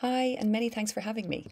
Hi, and many thanks for having me.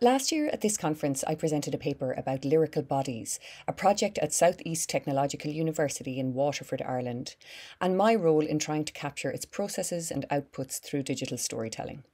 Last year at this conference, I presented a paper about lyrical bodies, a project at Southeast Technological University in Waterford, Ireland, and my role in trying to capture its processes and outputs through digital storytelling.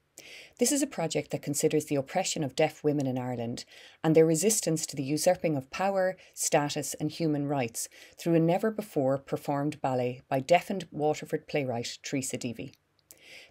This is a project that considers the oppression of deaf women in Ireland and their resistance to the usurping of power, status, and human rights through a never before performed ballet by deafened Waterford playwright Teresa Deevy.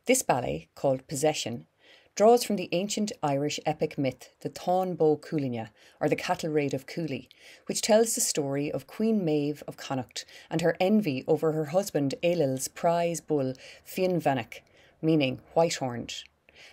This ballet, called Possession, draws from the ancient Irish epic myth, the Táin Bó Cúailnge, or the Cattle Raid of Cooley, which tells the story of Queen Maeve of Connacht and her envy over her husband Ailill's prize bull Fionn Fianbhennach, meaning white-horned.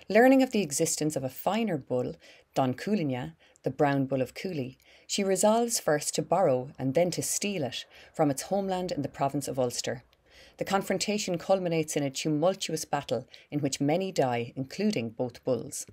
Learning of the existence of a finer bull, Donn Cúailnge, the brown bull of Cooley, she resolves first to borrow and then to steal it from its homeland in the province of Ulster. The confrontation culminates in a tumultuous battle in which many die, including both bulls.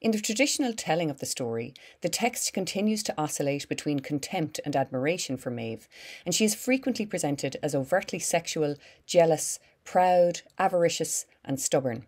In the traditional telling of the story, the text continues to oscillate between contempt and admiration for Maeve, and she is frequently presented as overtly sexual, jealous, proud, avaricious, and stubborn.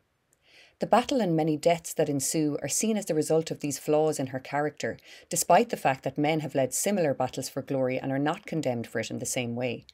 The battle and many deaths that ensue are seen as the result of these flaws in her character, despite the fact that men have led similar battles for glory and are not condemned for it in the same way.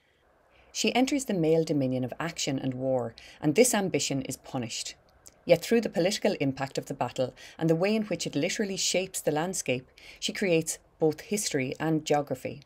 She enters the male dominion of action and war, and this ambition is punished. Yet through the political impact of the battle and the way in which it literally shapes the landscape, she creates both history and geography.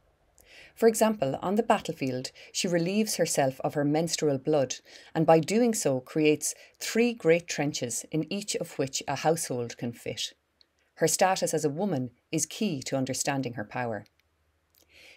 For example, on the battlefield, she relieves herself of her menstrual blood, and by doing so creates three great trenches in each of which a household can fit. Her status as a woman is key to understanding her power.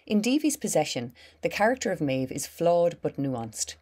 In Deevy's possession, the character of Maeve is flawed but nuanced.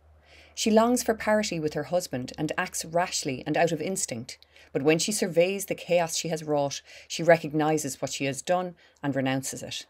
She longs for parity with her husband and acts rashly and out of instinct, but when she surveys the chaos she has wrought, she recognises what she has done and renounces it.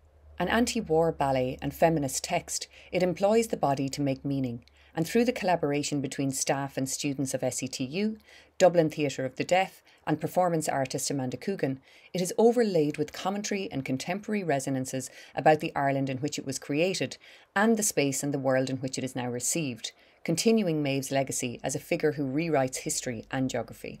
An anti war ballet and feminist text, it employs the body to make meaning, and through the collaboration between staff and students of SETU, Dublin Theatre of the Deaf, and performance artist Amanda Coogan, it is overlaid with commentary and contemporary resonances about the Ireland in which it was created and the space and the world in which it is now received, continuing Maeve's legacy as a figure who rewrites history and geography.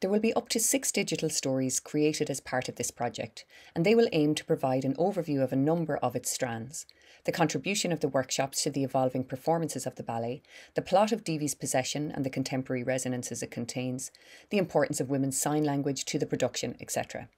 There will be up to six digital stories created as part of this project, and they will aim to provide an overview of a number of its strands the contribution of the workshops to the evolving performances of the ballet, the plot of Deevy's possession and the contemporary resonances it contains, the importance of women's sign language to the production, etc.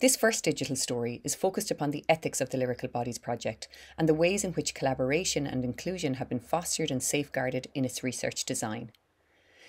This first digital story is focused upon the ethics of the Lyrical Bodies project and the ways in which collaboration and inclusion have been fostered and safeguarded in its research design.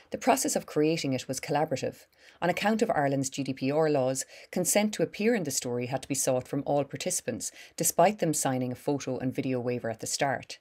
The process of creating it was collaborative. On account of Ireland's GDPR laws, consent to appear in the story had to be sought from all participants, despite them signing a photo and video waiver at the start.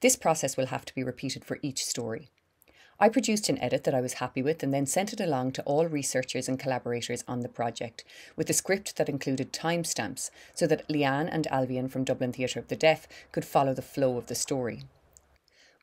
This process will have to be repeated for each story. I produced an edit that I was happy with and then sent it along to all researchers and collaborators on the project, with a script that included timestamps so that Leanne and Alvean from Dublin Theatre of the Deaf could follow the flow of the story.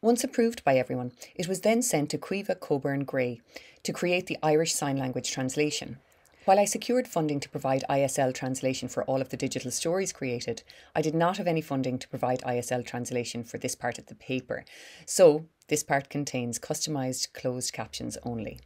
Once approved by everyone, it was then sent to Caoimhe Coburn Gray to create the Irish Sign Language translation. While I secured funding to provide ISL translation for all of the digital stories created, I did not have any funding to provide ISL translation for this part of the paper, so this part contains customised closed captions only.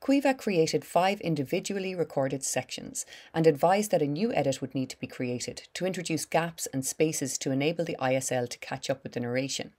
Caoimhe created five individually recorded sections and advised that a new edit would need to be created to introduce gaps and spaces to enable the ISL to catch up with the narration.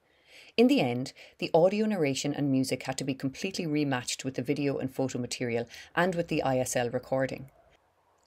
In the end, the audio narration and music had to be completely rematched with the video and photo material and with the ISL recording.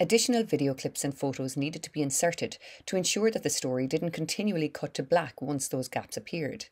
Additional video clips and photos needed to be inserted to ensure that the story didn't continually cut to black once those gaps appeared.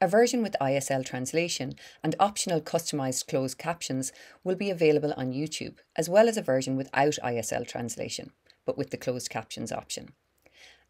A version with ISL translation and optional customised closed captions will be available on YouTube, as well as a version without ISL translation, but with the closed captions option.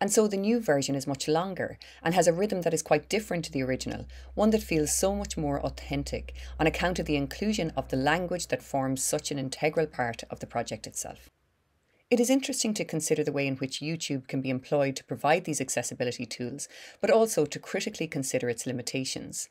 And so the new version is much longer and has a rhythm that is quite different to the original, one that feels so much more authentic on account of the inclusion of the language that forms such an integral part of the project itself. It is interesting to consider the way in which YouTube can be employed to provide these accessibility tools, but also to critically consider its limitations.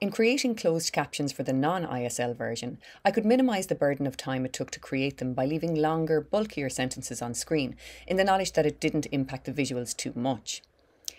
In creating closed captions for the non-ISL version, I could minimise the burden of time it took to create them by leaving longer, bulkier sentences on screen, in the knowledge that it didn't impact the visuals too much.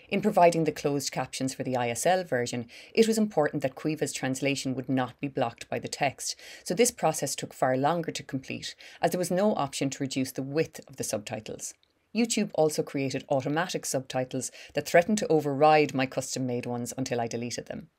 In providing the closed captions for the ISL version, it was important that Caoimhe's translation would not be blocked by the text, so this process took far longer to complete, as there was no option to reduce the width of the subtitles. YouTube also created automatic subtitles that threatened to override my custom made ones until I deleted them.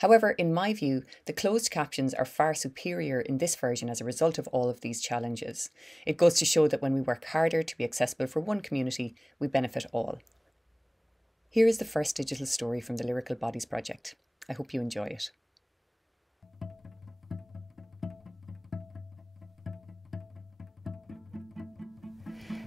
However, in my view, the closed captions are far superior in this version as a result of all of these challenges. It goes to show that when we work harder to be accessible for one community, we benefit all. Here is the first digital story from the Lyrical Bodies project. I hope you enjoy it.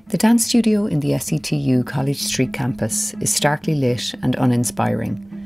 The dance studio in the SETU College Street campus is starkly lit and uninspiring.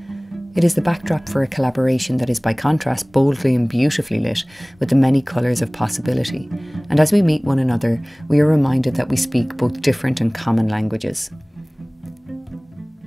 It is the backdrop for a collaboration that is, by contrast, boldly and beautifully lit with the many colours of possibility. And as we meet one another, we are reminded that we speak both different and common languages.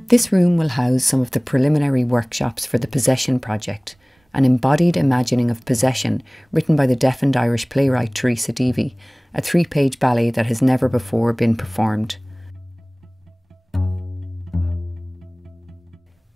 This room will house some of the preliminary workshops for the Possession Project, an embodied imagining of possession written by the deafened Irish playwright Teresa Deevy, a three page ballet that has never before been performed.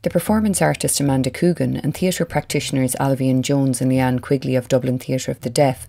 The performance artist Amanda Coogan and theatre practitioners Alvean Jones and Leanne Quigley of Dublin Theatre of the Deaf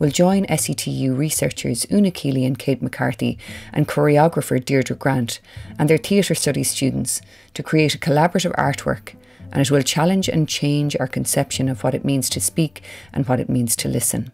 will join SETU researchers Una Kealy and Kate McCarthy and choreographer Deirdre Grant and their theatre studies students to create a collaborative artwork and it will challenge and change our conception of what it means to speak and what it means to listen.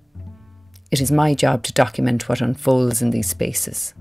It is my job to document what unfolds in these spaces.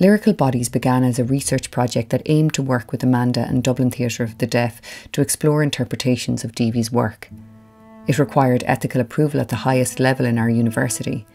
Lyrical Bodies began as a research project that aimed to work with Amanda and Dublin Theatre of the Deaf to explore interpretations of Deevy's work. It required ethical approval at the highest level in our university,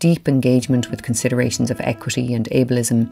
deep engagement with considerations of equity and ableism,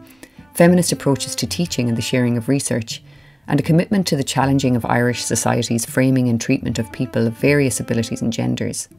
feminist approaches to teaching and the sharing of research, and a commitment to the challenging of Irish society's framing and treatment of people of various abilities and genders.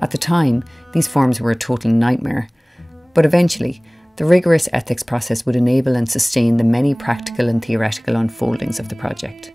At the time, these forms were a total nightmare, but eventually, the rigorous ethics process would enable and sustain the many practical and theoretical unfoldings of the project.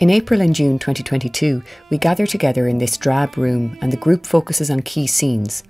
In April and June 2022, we gather together in this drab room and the group focuses on key scenes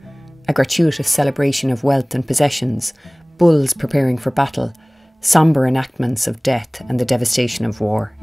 a gratuitous celebration of wealth and possessions, bulls preparing for battle, sombre enactments of death and the devastation of war.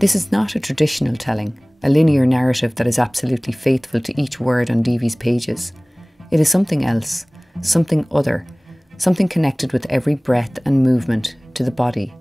This is not a traditional telling, a linear narrative that is absolutely faithful to each word on Deevy's pages. It is something else, something other, something connected with every breath and movement to the body.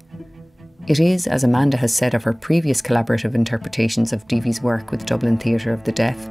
It is, as Amanda has said of her previous collaborative interpretations of Deevy's work with Dublin Theatre of the Deaf,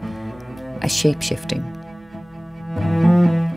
a shape shifting.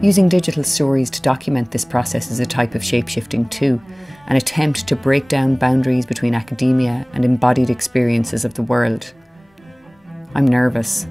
Using digital stories to document this process is a type of shapeshifting too, an attempt to break down boundaries between academia and embodied experiences of the world. I'm nervous.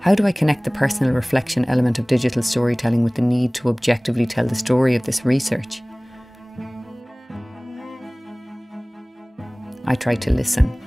How do I connect the personal reflection element of digital storytelling with the need to objectively tell the story of this research? I try to listen.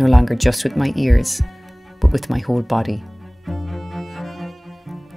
No longer just with my ears, but with my whole body.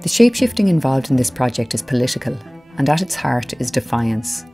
The shapeshifting involved in this project is political, and at its heart is defiance.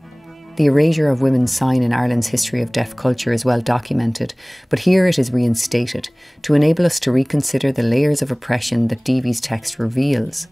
The erasure of women's sign in Ireland's history of deaf culture is well documented, but here it is reinstated to enable us to reconsider the layers of oppression that Deevy's text reveals.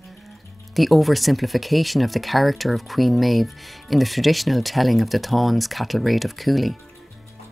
The oversimplification of the character of Queen Maeve in the traditional telling of the Táin's cattle raid of Cooley.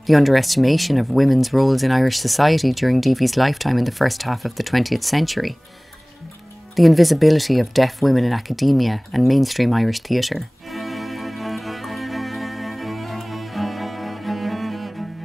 The underestimation of women's roles in Irish society during Deevy's lifetime in the first half of the 20th century the invisibility of deaf women in academia and mainstream Irish theatre.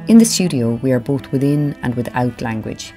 In the studio, we are both within and without language.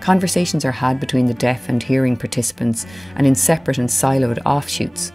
Conversations are had between the deaf and hearing participants and in separate and siloed offshoots,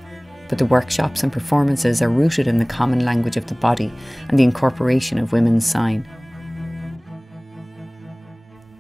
but the workshops and performances are rooted in the common language of the body and the incorporation of women's sign.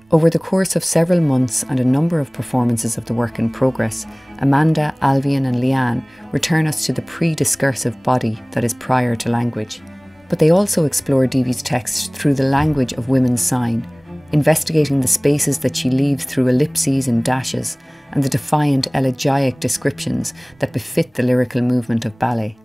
Over the course of several months and a number of performances of the work in progress, Amanda, Alvean, and Leanne return us to the pre discursive body that is prior to language. But they also explore Deevy's text through the language of women's sign, investigating the spaces that she leaves through ellipses and dashes, and the defiant elegiac descriptions that befit the lyrical movement of ballet.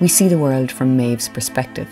We see the world from Maeve's perspective.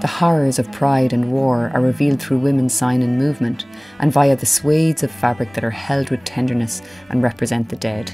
The horrors of pride and war are revealed through women's sign and movement and via the swathes of fabric that are held with tenderness and represent the dead.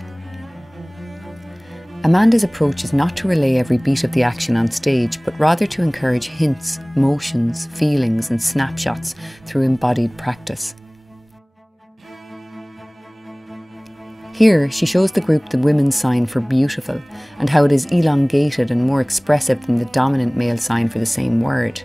Amanda's approach is not to relay every beat of the action on stage, but rather to encourage hints, motions, feelings, and snapshots through embodied practice. Here, she shows the group the women's sign for beautiful and how it is elongated and more expressive than the dominant male sign for the same word.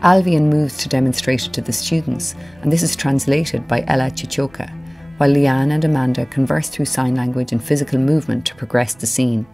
Alvean moves to demonstrate it to the students, and this is translated by Ella Chichoka, while Leanne and Amanda converse through sign language and physical movement to progress the scene.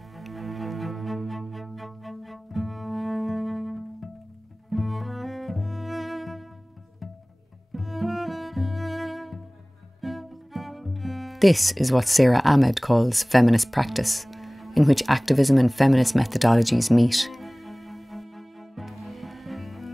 This is what Sara Ahmed calls feminist practice, in which activism and feminist methodologies meet.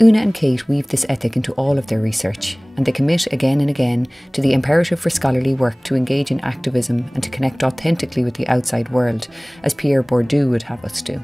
Una and Kate weave this ethic into all of their research, and they commit again and again to the imperative for scholarly work to engage in activism and to connect authentically with the outside world, as Pierre Bourdieu would have us do.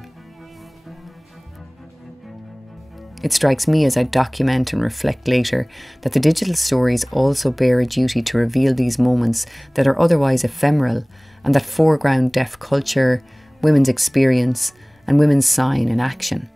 It strikes me as I document and reflect later that the digital stories also bear a duty to reveal these moments that are otherwise ephemeral and that foreground deaf culture, women's experience, and women's sign in action.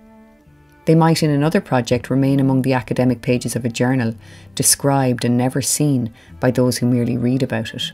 They might, in another project, remain among the academic pages of a journal, described and never seen by those who merely read about it.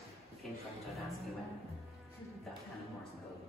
came from. When. That code.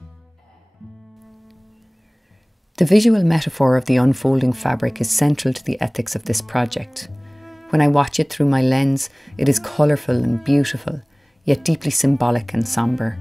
Uh, the visual metaphor of the unfolding fabric is central to the ethics of this project. When I watch it through my lens, it is colourful and beautiful, yet deeply symbolic and sombre.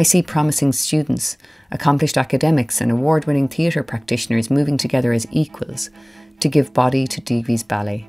I see promising students, accomplished academics, and award winning theatre practitioners moving together as equals, to give body to Deevy's ballet.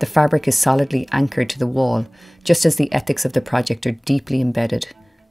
The fabric is solidly anchored to the wall, just as the ethics of the project are deeply embedded,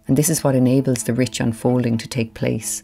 and this is what enables the rich unfolding to take place.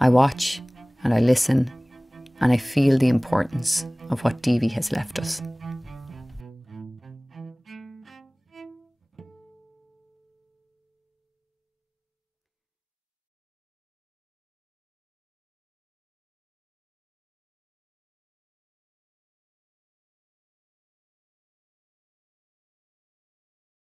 I watch and I listen and I feel the importance of what Deevy has left us.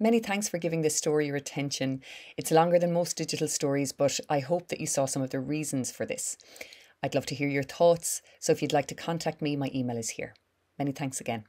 Many thanks for giving this story your attention. It's longer than most digital stories, but I hope that you saw some of the reasons for this. I'd love to hear your thoughts, so if you'd like to contact me, my email is here. Many thanks again.